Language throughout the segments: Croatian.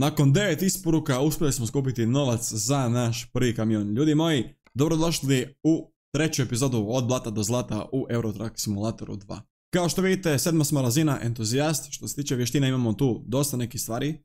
Nakon 9 isporuka uspjeli smo skupiti novac za naš prvi kamion. Ljudi moji, dobrodošli u treću epizodu od blata do zlata u Eurotrack Simulatoru 2. Kao što vidite, sedma smo razina entuzijast. Što se tiče vještina imamo tu dosta nekih stvari.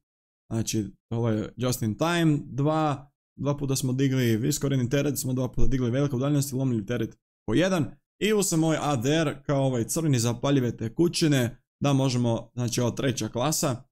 Znači, ovo je just in time, dva, dva puta smo digli viskorini teret, smo dva puta digli veliku udaljenost i lomili teret po jedan. I u sam moj ADR kao ovaj crveni zapaljive tekućine da možemo, znači ova treća klasa,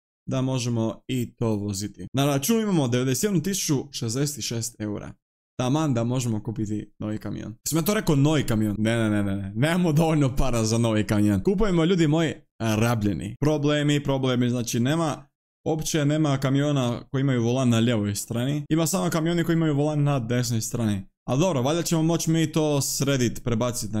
da možemo i to voziti. Na računu imamo 91.066 eura. Taman da možemo kupiti novi kamion. Sam ja to rekao novi kamion? Ne, ne, ne, ne, ne. Nemamo dovoljno para za novi kamion. Kupujemo ljudi moji rabljeni. Problemi, problemi, znači nema Uopće nema kamiona koji imaju volan na ljevoj strani. Ima samo kamioni koji imaju volan na desnoj strani. Ali dobro, valjda ćemo moći mi to sredit, prebaciti na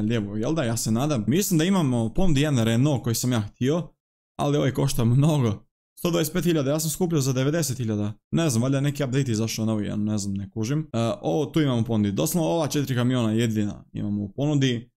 lijevu, jel da? Ja se nadam. Mislim da imamo pomdi jedan Renault koji sam ja htio, ali ovaj košta mnogo. 125.000, ja sam skupio za 90.000. Ne znam, valjda neki update izašao novi, ja ne znam, ne kužim. Uh, ovo tu imamo ponudi. Doslovno ova četiri kamiona jedina imamo u ponudi.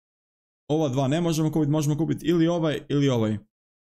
Ova dva ne možemo kupiti, možemo kupiti ili ovaj ili ovaj.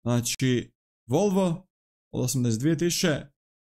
Znači, Volvo od 82.000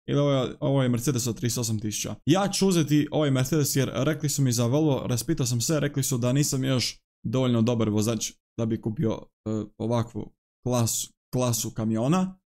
ili ovo je, ovo je Mercedes od 38.000. Ja ću uzeti ovaj Mercedes jer rekli su mi za Volvo, raspitao sam se, rekli su da nisam još dovoljno dobar vozač da bi kupio uh, ovakvu klasu kamiona.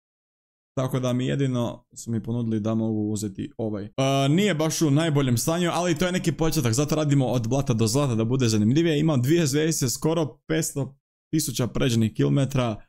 Tako da mi jedino su mi ponudili da mogu uzeti ovaj. Uh, nije baš u najboljem stanju, ali to je neki početak, zato radimo od blata do zlata da bude zanimljivije. Imam dvije zvijezde, skoro 500 tisuća pređenih kilometra.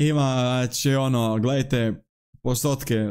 Ima, znači ono, gledajte, postotke,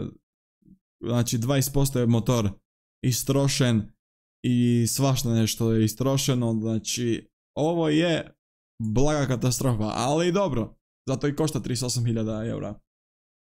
znači 20% je motor istrošen i svašta nešto je istrošeno, znači ovo je blaga katastrofa, ali dobro, zato i košta 38.000 eura.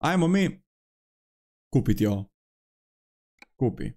Ajmo mi kupiti ovo. Kupi.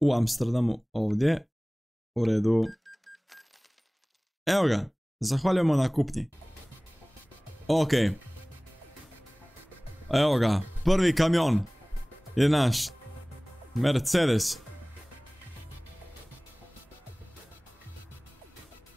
U Amsterdamu ovdje. U redu. Evo ga. Zahvaljujemo na kupnji. Ok. Evo ga. Prvi kamion. Je naš. Mercedes.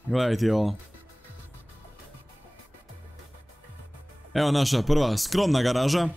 Gledajte ovo. Evo naša prva skromna garaža.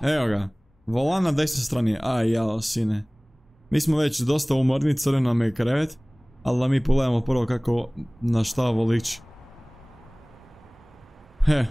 Evo ga. Volan na desnoj strani. Aj, jao, sine. Mi smo već dosta umorni, crveno nam je krevet. Ali da mi pogledamo prvo kako na šta ovo liči. He.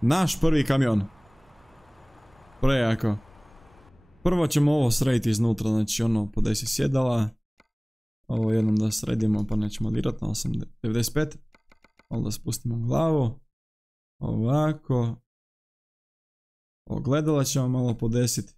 Naš prvi kamion. Prejako. Prvo ćemo ovo srediti iznutra, znači ono po 10 sjedala. Ovo jednom da sredimo pa nećemo dirat na 95. Ovo da spustimo glavu. Ovako. Ogledala ćemo malo podesiti.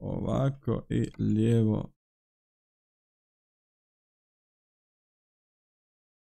Ovako i lijevo.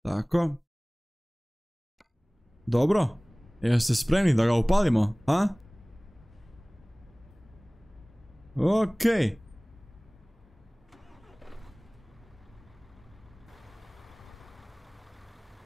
Tako. Dobro. Jeste spremni da ga upalimo, a? Okej.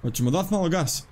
Hoćemo dat malo gas.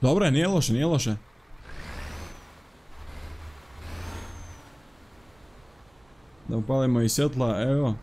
Dobro je, nije loše, nije loše. Da upalimo i svjetla, evo.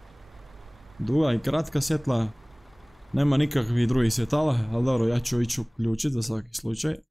Duga i kratka svjetla. Nema nikakvih drugih svjetala, ali dobro, ja ću ići uključiti za svaki slučaj.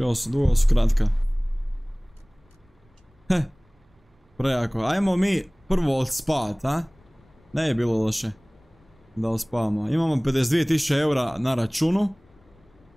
Jo su dugo su kratka. Heh. Prejako. Ajmo mi prvo odspavat, a? Ne je bilo loše. Da ospavamo. Imamo 52.000 eura na računu.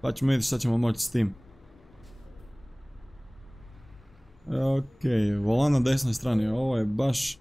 Pa ćemo vidjeti šta ćemo moći s tim. Ok, volan na desnoj strani. Ovo je baš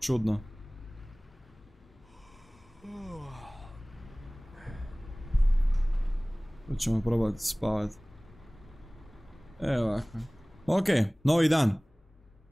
čudno. Pa ćemo probati spavati. Evo ovako. Ok, novi dan.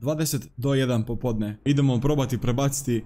20 do 1 popodne. Idemo probati prebaciti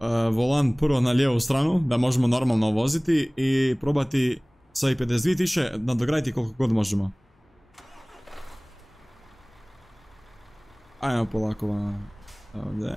uh, volan prvo na lijevu stranu, da možemo normalno voziti i probati sa i 52.000 nadograditi koliko god možemo. Ajmo polako vam ovdje.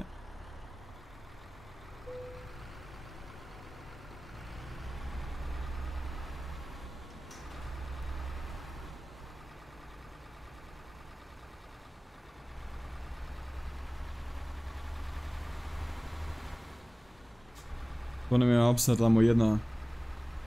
Tu nam je opsadlamo jedna,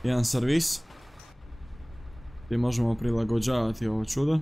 jedan servis. Gdje možemo prilagođavati ovo čudo.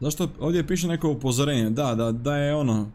Zašto ovdje piše neko upozorenje? Da, da, da je ono...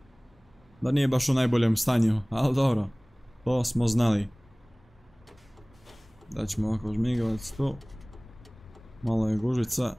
Da nije baš u najboljem stanju, ali dobro. To smo znali. Daćemo ovako žmigavac tu. Malo je gužica.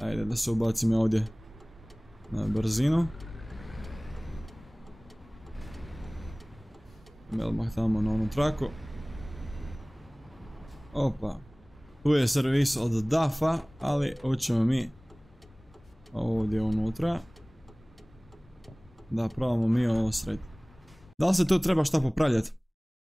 Ajde da se ubacimo ovdje na brzinu. Odmah tamo na onu traku. Opa. Tu je servis od DAF-a, ali hoćemo mi ovdje unutra. Da probamo mi ovo sred. Da li se tu treba šta popravljati?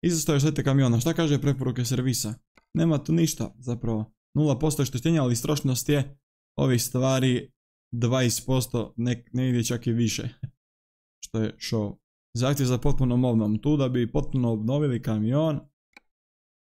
Izostaje štete kamiona. Šta kaže preporuke servisa? Nema tu ništa zapravo. 0% štećenja, ali strošnost je ovih stvari 20%, nek, ne ide čak i više. Što je show. Zahtjev za potpunom obnovom. Tu da bi potpuno obnovili kamion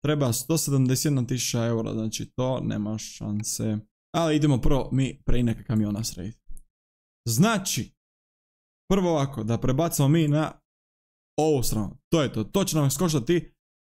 treba 171.000 eura, znači to nema šanse. Ali idemo prvo mi preinaka kamiona srediti. Znači, prvo ovako, da prebacamo mi na ovu stranu. To je to. To će nam skoštati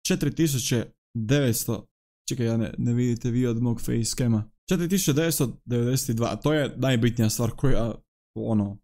4900. Čekaj, ja ne, ne vidite vi od mog facecama. 4992. To je najbitnija stvar koja, ono,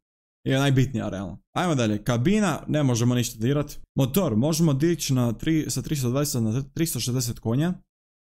je najbitnija realno. Ajmo dalje, kabina, ne možemo ništa dirati. Motor, možemo dići na 3, sa 320 na 360 konja.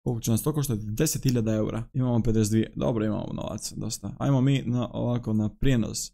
Koliko će nas to koštati? 10.000 eura. Imamo 52. Dobro, imamo novac, dosta. Ajmo mi na, ovako na prijenos.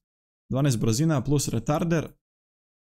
12 brzina plus retarder.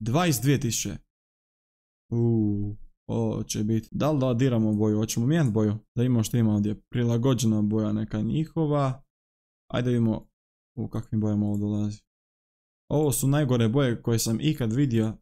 22.000. Uuu, ovo će biti. Da li da diramo boju? Hoćemo mijenjati boju? Da imamo što ima ovdje. Prilagođena boja neka njihova. Ajde vidimo u kakvim bojama ovo dolazi. Ovo su najgore boje koje sam ikad vidio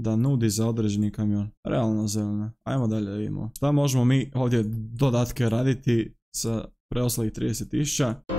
da nudi za određeni kamion. Realno zelena. Ajmo dalje vidimo. Šta možemo mi ovdje dodatke raditi sa preostalih 30.000?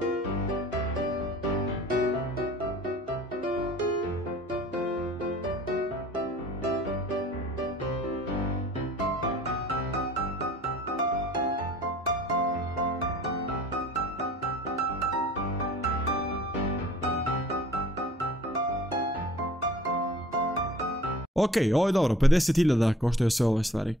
Ok, ovo je dobro, 50.000 koštaju sve ove stvari.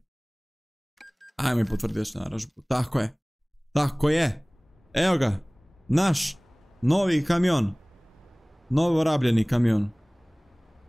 Ajme potvrditi naražbu, tako je. Tako je. Evo ga, naš novi kamion. Novo rabljeni kamion.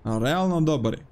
A realno dobar je.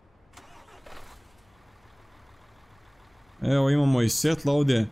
Evo imamo i svjetlo ovdje.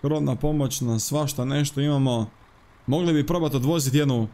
Krodna pomoć na svašta nešto imamo. Mogli bi probati odvoziti jednu,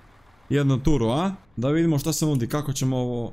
jednu turu, a? Da vidimo šta se nudi, kako ćemo ovo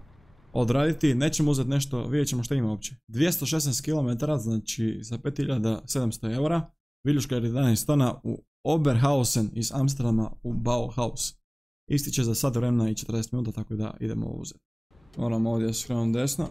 odraditi, nećemo uzeti nešto, vidjet ćemo što ima uopće. 216 km, znači za 5700 eura, viljuška je 11 tona u Oberhausen iz Amsterdama u Bauhaus. Ističe za sat vremena i 40 minuta, tako da idemo uzeti. Moramo ovdje skrenuti desno.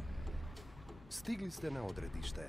Stigli ste na odredište.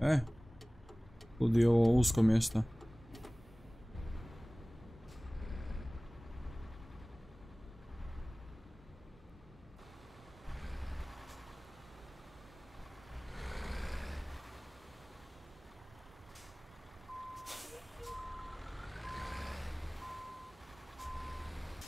E, je ovo usko mjesto.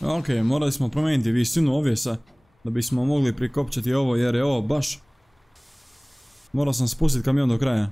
Ok, morali smo promijeniti visinu ovjesa da bismo mogli prikopčati ovo jer je ovo baš... Morao sam spustiti kamion do kraja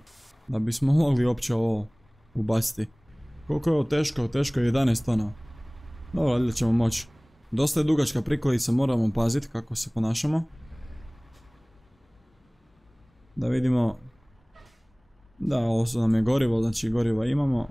da bismo mogli uopće ovo ubaciti. Koliko je ovo teško? Teško je 11 tona. Dobro, ali ćemo moći. Dosta je dugačka prikolica, moramo paziti kako se ponašamo. Da vidimo... Da, ovo su nam je gorivo, znači goriva imamo.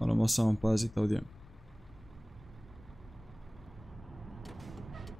Moramo samo paziti ovdje.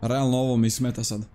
Realno ovo mi smeta sad.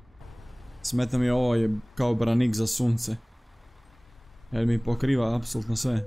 Smeta mi ovo je kao branik za sunce. Jer mi pokriva apsolutno sve.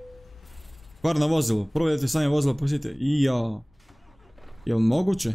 Kvar na vozilu. Provjerite sanje vozilo, posjetite. I ja. Jel moguće?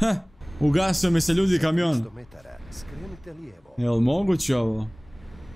Ha! Ugasio mi se ljudi kamion. Jel moguće ovo?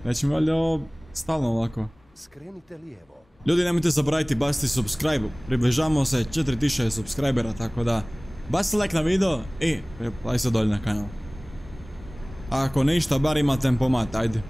Već mi valjda ovo stalno ovako. Skrenite lijevo. Ljudi nemojte zaboraviti basti subscribe. Približamo se 4000 subscribera, tako da basti like na video i pripaj se dolje na kanal. Ako ništa, bar ima tempomat, ajde.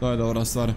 To je dobra stvar.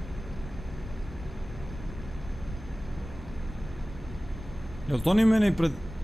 Jel to oni meni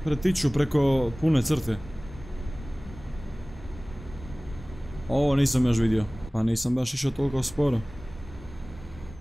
pretiču preko pune crte? Ovo nisam još vidio. Pa nisam baš išao toliko sporo.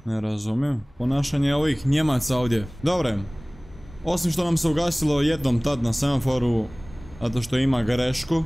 Ne razumijem. Ponašanje ovih Njemaca ovdje. Dobro. Osim što nam se ugasilo jednom tad na semaforu, zato što ima grešku.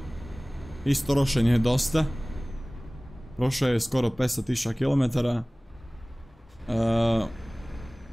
Isto rošenje je dosta. Prošao je skoro 500.000 km.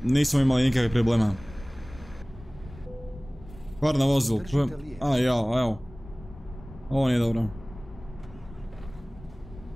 nismo imali nikakve problema. Kvar na vozilu. A, jao, evo. Ovo nije dobro.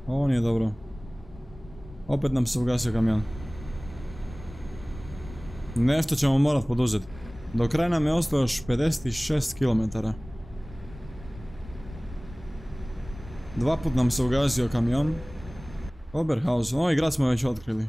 Ovo nije dobro. Opet nam se ugasio kamion. Nešto ćemo morat poduzeti. Do kraja nam je ostalo još 56 km. Dva put nam se ugasio kamion. Oberhausen, ovaj grad smo već otkrili.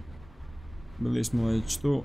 Bili smo već tu.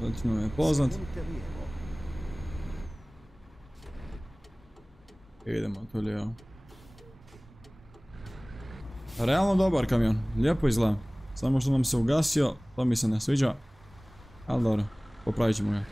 Točno je poznat. Idemo tu lijevo. Realno dobar kamion, lijepo izgleda. Samo što nam se ugasio, to mi se ne sviđa. Ali dobro, popravit ćemo ga.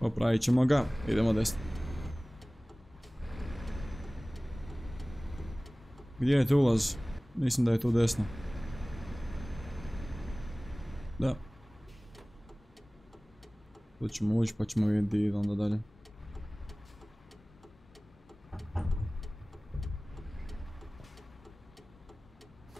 Popravit ćemo ga, idemo desno. Gdje je tu ulaz? Mislim da je tu desno. Da. Tu ćemo ući pa ćemo vidjeti onda dalje.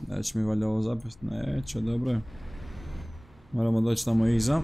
Neće mi valjda ovo zapesti, neće, dobro je. Moramo doći tamo iza.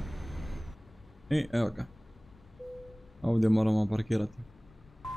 I evo ga. Ovdje moramo parkirati.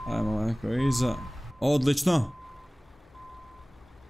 Ajmo neko iza. Odlično!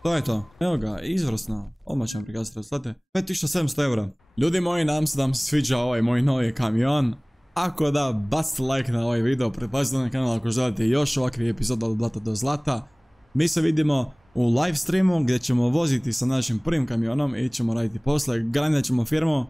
To je to. Evo ga, izvrsno. Odmah ćemo prikazati rezultate. 5700 eura. Ljudi moji, nam se da vam se sviđa ovaj moj novi kamion. Ako da, bacite like na ovaj video, pretplatite na kanal ako želite još ovakvih epizoda od blata do zlata. Mi se vidimo u live streamu gdje ćemo voziti sa našim prvim kamionom i ćemo raditi posle, granit ćemo firmu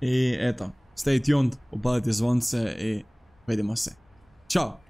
i eto, stay tuned, upalite zvonce i vidimo se. Ćao!